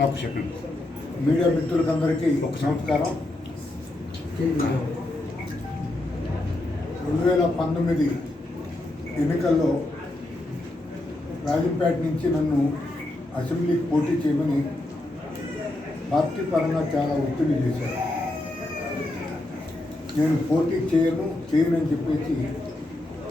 మాకు చెప్పండి. మీడియా మిత్రులకందరికీ ఒక నమస్కారం రెండు వేల పంతొమ్మిది ఎన్నికల్లో రాజంపేట నుంచి నన్ను అసెంబ్లీకి పోటీ చేయమని పార్టీ పరంగా చాలా ఒత్తిడి చేశారు. నేను పోటీ చేయను చేయనని చెప్పేసి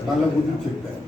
వాళ్ళ గురించి చెప్పాను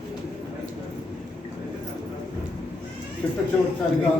చిట్ట చివరిసారిగా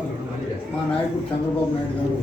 మా నాయకుడు చంద్రబాబు నాయుడు గారు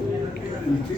పిలిచి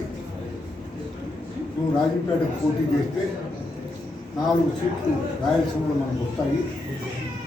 నువ్వు రాజంపేటకు పోటీ చేస్తే నాలుగు సీట్లు రాయలసీమలో మనకు వస్తాయి.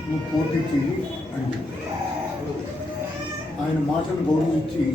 నువ్వు పోటీ చెయ్యి అని ఆయన మాటను గౌరవించి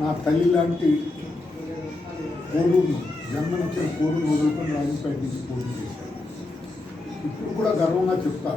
నా తల్లి లాంటి కోరును జన్మనిచ్చిన కోరును వదులుకొని రాజంపేట నుంచి పోటీ చేశాను. ఇప్పుడు కూడా గర్వంగా చెప్తా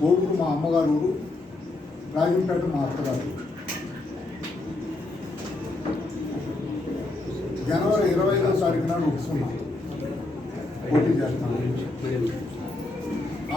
కోడూరు మా అమ్మగారు రాజంపేట మా అత్తగారు జనవరి ఇరవై ఐదో తారీఖు నాడు ఒప్పుకున్నాం. పోటీ చేస్తాను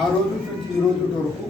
ఆ రోజు నుంచి ఈ రోజు వరకు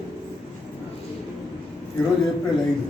ఈరోజు ఏప్రిల్ ఐదు.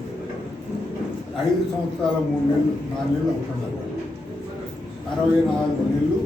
ఐదు సంవత్సరాల మూడు నెలలు నాలుగు నెలలు అవుతున్నారు. అరవై నాలుగు నెలలు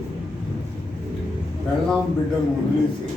వెళ్ళాం బిడ్డలను వదిలేసి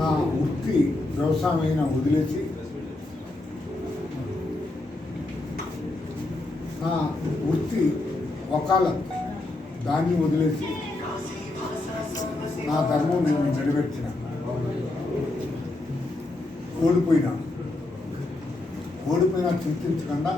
నా వృత్తి వ్యవసాయం అయినా వదిలేసి నా వృత్తి ఒకాల దాన్ని వదిలేసి నా ధర్మం నేను నిలబెట్టిన ఓడిపోయినా. ఓడిపోయినా చింతించకుండా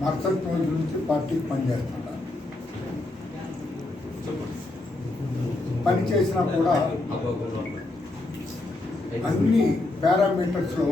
మరుసటి రోజు నుంచి పార్టీకి పనిచేస్తున్నా పని చేసినా కూడా అన్ని పారామీటర్స్లో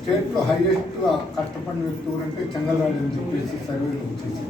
స్టేట్లో హైయెస్ట్గా కష్టపడిన వ్యక్తి ఎవరంటే చెంగల్రాడు అని చెప్పేసి సర్వేలో వచ్చేసి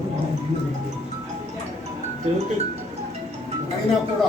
అయినా కూడా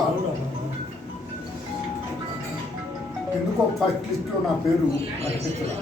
ఎందుకో ఫస్ట్ లిస్ట్లో నా పేరు కనిపించరా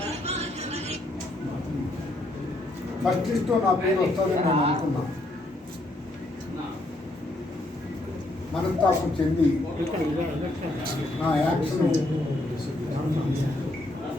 ఫస్ట్ లిస్ట్లో నా పేరు వస్తుందని నేను అనుకున్నా. మనస్తాపం చెంది నా యాక్షన్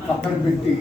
పక్కన పెట్టి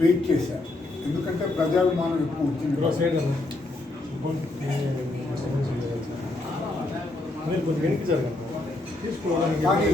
వెయిట్ చేశారు. ఎందుకంటే ప్రజాభిమానం ఎక్కువ వచ్చింది. కానీ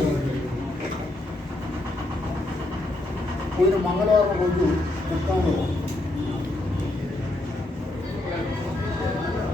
పోయిన మంగళవారం రోజు కుప్పంలో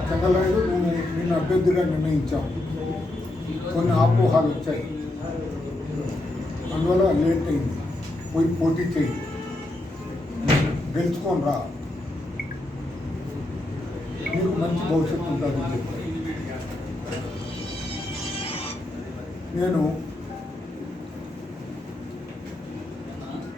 చంద్రబాబు మేము నిన్ను అభ్యర్థిగా నిర్ణయించాం. కొన్ని ఆపోహాలు వచ్చాయి. అందువల్ల లేట్ అయింది. పోయి పోటీ చేయి గెలుచుకొని రా నీకు మంచి భవిష్యత్తు ఉంటుందని చెప్పి. నేను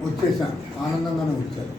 వచ్చేసాను. ఆనందంగానే వచ్చాను.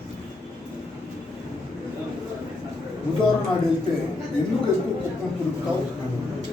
బుధవారం నాడు వెళ్తే ఎందుకు ఎక్కువ కుక్కం తిరుగుతావు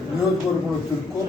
నియోజకవర్గంలో తిరుక్కో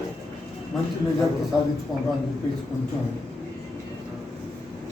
మంచి మెజార్టీ సాధించుకోరా అని చెప్పేసి కొంచెం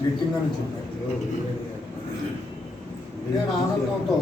గట్టిగానే చెప్పాను. నేను ఆనందంతో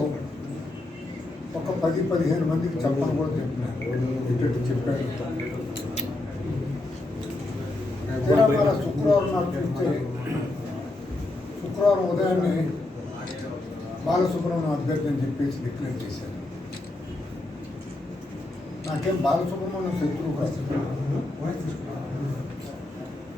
ఒక పది పదిహేను మందికి చెప్పని కూడా చెప్పినాను. ఇటు చెప్పాడు తీరా శుక్రవారం నాడు చూస్తే శుక్రవారం ఉదయాన్నే బాలసుబ్రహ్మణ్యం అభ్యర్థి అని చెప్పేసి డిక్లేర్ చేశారు. నాకేం బాలసుబ్రహ్మణ్యం శత్రువు కాదు.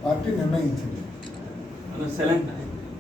పార్టీ నిర్ణయించింది.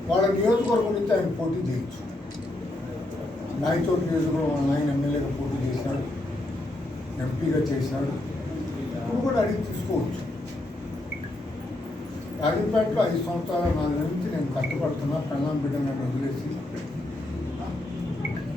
వాళ్ళ నియోజకవర్గం నుంచి ఆయన పోటీ చేయొచ్చు. నాయచోటి నియోజకవర్గం ఆయన ఎమ్మెల్యేగా పోటీ చేశాడు ఎంపీగా చేశాడు. ఇప్పుడు కూడా అడిగి తీసుకోవచ్చు రాజంపేటలో ఐదు సంవత్సరాల నాలుగు నుంచి నేను కష్టపడుతున్నా పెళ్ళాం బిడ్డను వదిలేసి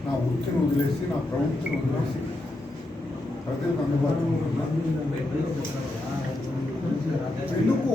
నా వృత్తిని వదిలేసి నా ప్రవృత్తిని వదిలేసి ప్రజలకు అందుబాటులో ఎందుకు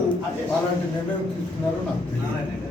అలాంటి నిర్ణయం తీసుకున్నారో నాకు తెలియదు.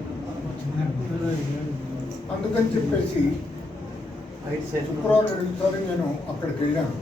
అందుకని చెప్పేసి శుక్రవారం రెండుసారి నేను అక్కడికి వెళ్ళాను.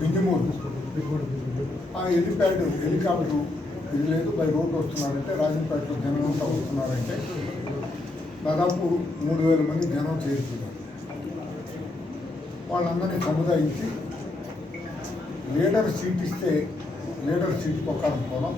బింజమూరు. ఆ హెలిప్యాడ్ హెలికాప్టర్ ఇది లేదు బై రోడ్ వస్తున్నారంటే రాజంపేటలో జనం అంతా వస్తున్నారంటే దాదాపు మూడు వేల మంది జనం చేరుతున్నారు. వాళ్ళందరినీ సముదాయించి లీడర్ సీట్ ఇస్తే లీడర్ సీట్ ప్రకారం పోదాం.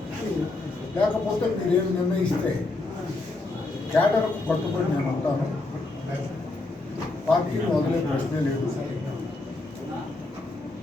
లేకపోతే మీరేమి నిర్ణయిస్తే కేడర్కు కట్టుబడి నేను ఉంటాను. పార్టీని వదిలే ప్రశ్నే లేదు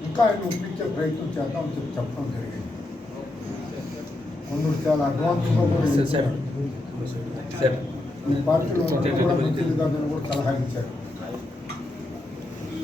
ఇంకా ఆయన ఒప్పించే ప్రయత్నం చేద్దాం అని చెప్పి చెప్పడం జరిగింది. కొందరు చాలా అడ్వాన్స్గా కూడా సార్ సార్. సార్. పార్టీలో కూడా మంచిది కాదని కూడా సలహా ఇచ్చారు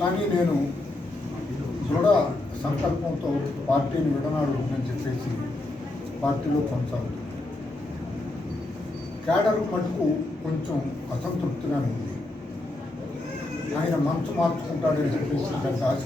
కానీ నేను దృఢ సంకల్పంతో పార్టీని విడనాడుతుందని చెప్పేసి పార్టీలో కొనసాగుతుంది కేడర్ మటుకు కొంచెం అసంతృప్తిగానే ఉంది. ఆయన మనసు మార్చుకుంటాడని చెప్పేసి పెద్ద ఆశ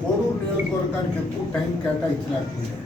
కోడూరు నియోజకవర్గానికి ఎక్కువ టైం కేటాయించలేకపోయాడు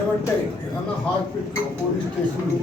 ఏమంటే ఏదన్నా హాస్పిటల్ పోలీస్ స్టేషన్లు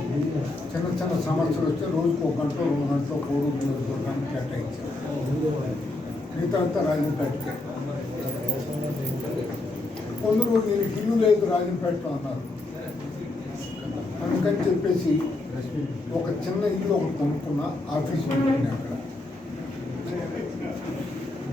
చిన్న చిన్న సమస్యలు వస్తే రోజుకు ఒక గంట రెండు గంటలో కోడూరు నియోజకవర్గానికి కేటాయించారు. మిగతా అంతా రాజంపేటకే. కొందరు నేను ఇల్లు లేదు రాజంపేటలో అన్నారు అందుకని చెప్పేసి ఒక చిన్న ఇల్లు ఒకటి కొనుక్కున్న ఆఫీస్ పెట్టింది అక్కడ.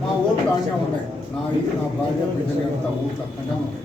మా ఓట్లు అక్కడే ఉన్నాయి. నా ఇల్లు నా భార్య బిడ్డలు అంతా ఓట్లు అక్కడే ఉన్నాయి.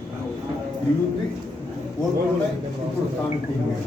ఇల్లు ఉంది ఓట్లు ఉన్నాయి ఇప్పుడు తానికే ఉంది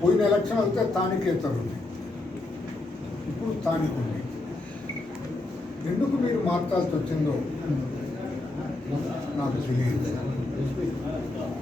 పోయిన ఎలక్షన్ వస్తే తానికేతరు ఉంది ఇప్పుడు తానికుంది ఉంది. ఎందుకు మీరు మార్చాల్సి వచ్చిందో నాకు తెలియదు.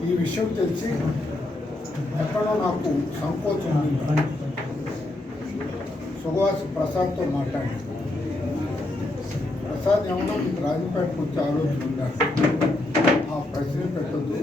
ఈ విషయం తెలిసి ఎక్కడో నాకు సంకోచం ఉంది. సుభాష్ ప్రసాద్తో మాట్లాడాను ప్రసాద్ ఏమన్నా మీకు రాజంపేటకు వచ్చే ఆలోచన ఉందా? ఆ ప్రశ్న పెట్టద్దు.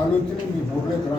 ఆలోచన మీ బుర్రలోకి రా.